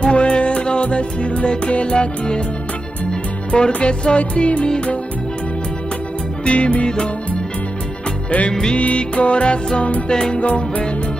puedo decirle que la quiero, porque soy tímido, tímido. En mi corazón tengo un velo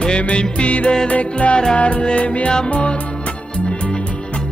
que me impide declararle mi amor.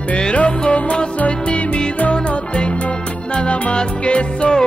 Pero como soy tímido no tengo nada más que soñar.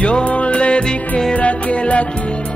Yo le dijera que la quiero,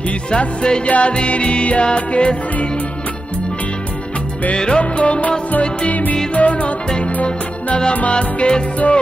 quizás ella diría que sí. Pero como soy tímido no tengo nada más que soñar.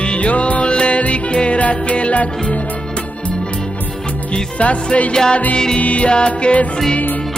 Si yo le dijera que la quiero, quizás ella diría que sí.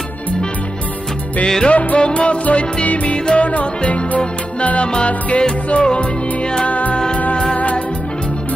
Pero como soy tímido no tengo nada más que soñar,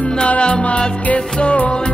nada más que soñar.